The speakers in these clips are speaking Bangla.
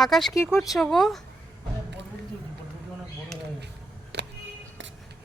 আকাশ কি করছ গো?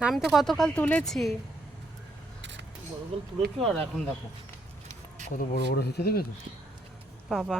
আমি তো গতকাল তুলেছি। বড়গুলো তুলেছো আর এখন দেখো। কত বড় বড় হয়েছে দেখেছ বাবা।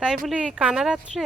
তাই বলি কানা রাত্রে?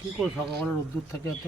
কী করে সকালবেলা রোদ্দুর থাকে এত।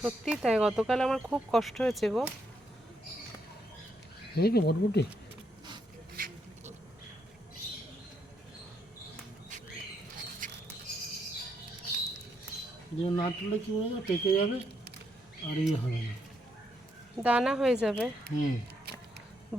সত্যি তাই গতকাল আমার খুব কষ্ট হয়েছে গো। এই কি বটবটি। যে না তুললে কী হবে পেকে যাবে? আর ইয়ে হবে না। দানা হয়ে যাবে? হুম।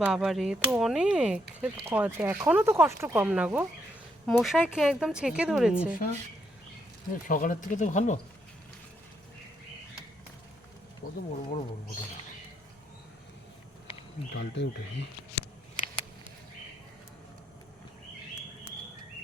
বাবা রে তো অনেক। এ তো এখনও তো কষ্ট কম না গো। মশাই খেয়ে একদম ছেকে ধরেছে। সকালের থেকে তো ভালো। কত বড় বড় বড় বড় ডালটাই উঠে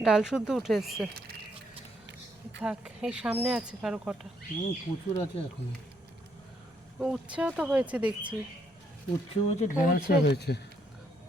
ডাল শুদ্ধ উঠে এসছে। থাক এই সামনে আছে কারও কটা। প্রচুর আছে এখন। উচ্ছেও তো হয়েছে দেখছি। উচ্ছে হয়েছে ঢেঁড়সে। হয়েছে।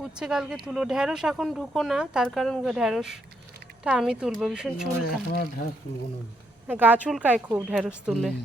উচ্ছে কালকে তুলো। ঢ্যাঁড়স এখন ঢুকো না তার কারণ ঢ্যাঁড়সটা আমি তুলবো ভীষণ চুল ঢেঁড়স তুলবো না। গা চুলকায় খুব ঢ্যাঁড়স তুললে হুম।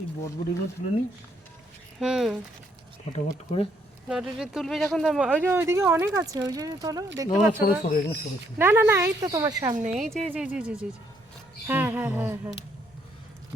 এই বটবটিগুলো তুলে নিই হুম। ফটাফট করে। নটরে তুলবে যখন ওই যে ওইদিকে অনেক আছে ওই যে তোলো দেখতে না পাচ্ছ না? না না না এই তো তোমার সামনে এই যে যে যে যে যে। হ্যাঁ হ্যাঁ হ্যাঁ হ্যাঁ।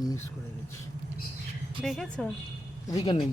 মিস করে গেছি? দেখেছ? এদিকে নেই।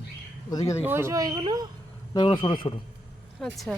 ওদিকে দেখি ওই যে ওইগুলো? না, এগুলো ছোটো ছোটো আচ্ছা।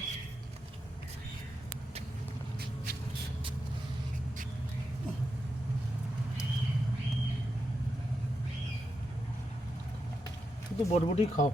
শুধু বটবটি খাও।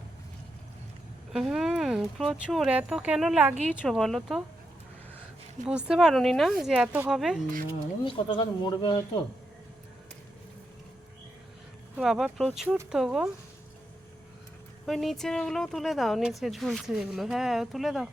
হুম প্রচুর। এত কেন লাগিয়েছো বলো তো? বুঝতে পারোনি না যে এত হবে? কত গাছ মরবে হয়তো। বাবা প্রচুর তো গো। ওই নিচের ওগুলো তুলে দাও নিচে ঝুলছে যেগুলো। হ্যাঁ তুলে দাও।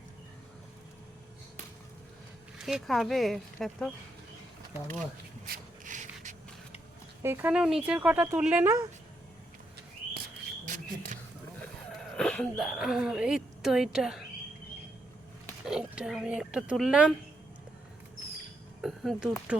কে খাবে এত? এখানেও নিচের কটা তুললে না? এই তো এটা এটা আমি একটা তুললাম। দুটো।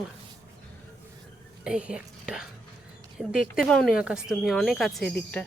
এই একটা। দেখতে পাওনি আকাশ তুমি অনেক আছে এদিকটা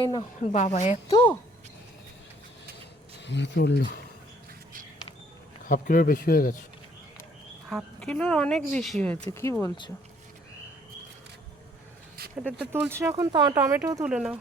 এই না বাবা এত? চলল হাফ কিলোর বেশি হয়ে গেছে। হাফ কিলোর অনেক বেশি হয়েছে কি বলছো? এটা তো তুলছো যখন ট- টমেটোও তুলে নাও।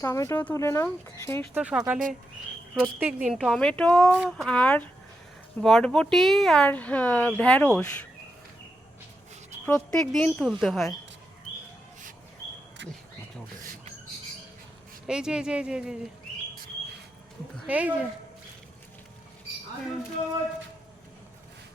টমেটোও তুলে নাও। সেই তো সকালে প্রত্যেক দিন টমেটো আর বটবটি আর ঢ্যাঁড়স প্রত্যেক দিন তুলতে হয়। এই যে এই যে এই যে এই যে, এই যে।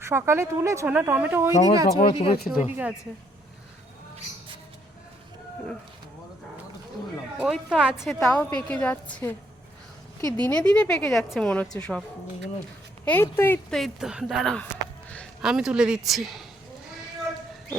সকালে তুলেছো না? টমেটো ওই দিকে আছে ওই দিকে আছে। ওই তো আছে, তাও পেকে যাচ্ছে। কি দিনে দিনে পেকে যাচ্ছে মনে হচ্ছে সব। এই তো এই তো এই তো, দাঁড়াও, আমি তুলে দিচ্ছি।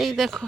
এই দেখো,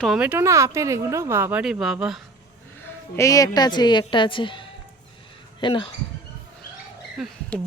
টমেটো না আপেল, এগুলো বাবা রে বাবা। এই একটা আছে, এই একটা আছে। এ না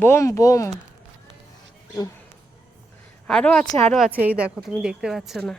বোম বোম। আরও আছে আরও আছে, এই দেখো, তুমি দেখতে পাচ্ছ না।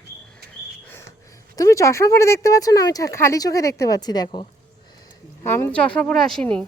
তুমি চশমা পরে দেখতে পাচ্ছ না? আমি খালি চোখে দেখতে পাচ্ছি দেখো। আমি তো চশমা পরে আসিনি।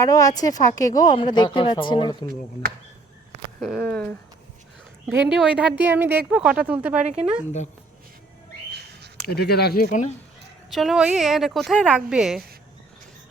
আরও আছে ফাঁকে গো আমরা দেখতে পাচ্ছি না। ভেন্ডি ওই ধার দিয়ে আমি দেখব কটা তুলতে পারি কি না দেখ। এটাকে রাখি ওখানে? চলো ওই কোথায় রাখবে?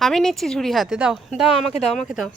আমি নিচ্ছি ঝুড়ি হাতে দাও দাও আমাকে দাও আমাকে দাও।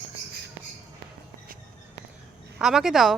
আমাকে দাও।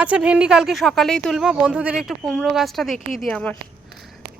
আচ্ছা ভেন্ডি কালকে সকালেই তুলবো। বন্ধুদের একটু কুমড়ো গাছটা দেখিয়ে দিই আমার।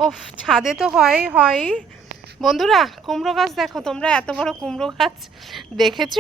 ওফ ছাদে তো হয় হয়। বন্ধুরা কুমড়ো গাছ দেখো তোমরা এত বড় কুমড়ো গাছ দেখেছ?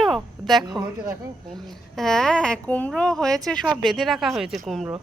দেখো। হ্যাঁ কুমড়ো হয়েছে সব বেঁধে রাখা হয়েছে কুমড়ো।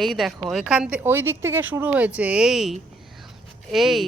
এই দেখো এখান থেকে ওই দিক থেকে শুরু হয়েছে এই। এই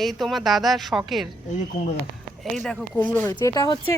এই তোমার দাদার শখের। এই যে কুমড়ো এই দেখো কুমড়ো হয়েছে। এটা হচ্ছে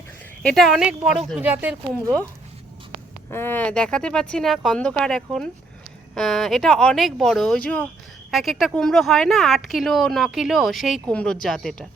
এটা অনেক বড় জাতের কুমড়ো। হ্যাঁ, দেখাতে পাচ্ছি না অন্ধকার এখন। এটা অনেক বড়। ওই যে এক একটা কুমড়ো হয় না আট কিলো ন কিলো সেই কুমড়োর জাত এটা।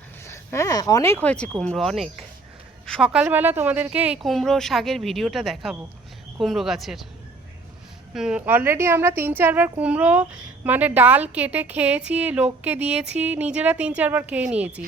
হ্যাঁ অনেক হয়েছে কুমড়ো অনেক। সকালবেলা তোমাদেরকে এই কুমড়ো শাকের ভিডিওটা দেখাবো কুমড়ো গাছের। অলরেডি আমরা তিন চারবার কুমড়ো মানে ডাল কেটে খেয়েছি, লোককে দিয়েছি, নিজেরা তিন চারবার খেয়ে নিয়েছি।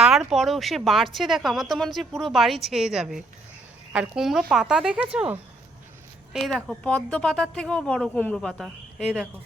তারপরেও সে বাড়ছে, দেখো, আমার তো মনে হচ্ছে পুরো বাড়ি ছেয়ে যাবে। আর কুমড়ো পাতা দেখেছ? এই দেখো, পদ্ম পাতার থেকেও বড় কুমড়ো পাতা। এই দেখো,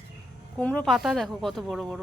কুমড়ো পাতা দেখো, কত বড় বড়।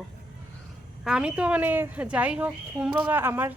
আমি তো মানে যাই হোক, কুমড়ো আমার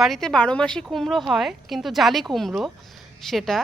বাড়িতে বারো মাসি কুমড়ো হয়, কিন্তু জালি কুমড়ো, সেটা।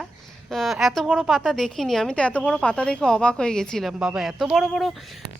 এত বড় পাতা দেখিনি। আমি তো এত বড় পাতা দেখে অবাক হয়ে গেছিলাম, বাবা। এত বড় বড়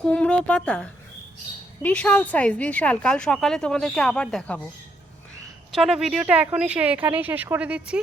কুমড়ো পাতা? বিশাল সাইজ বিশাল। কাল সকালে তোমাদেরকে আবার দেখাবো। চলো, ভিডিওটা এখনই সে এখানেই শেষ করে দিচ্ছি।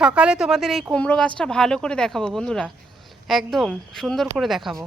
সকালে তোমাদের এই কুমড়ো গাছটা ভালো করে দেখাবো, বন্ধুরা। একদম সুন্দর করে দেখাবো।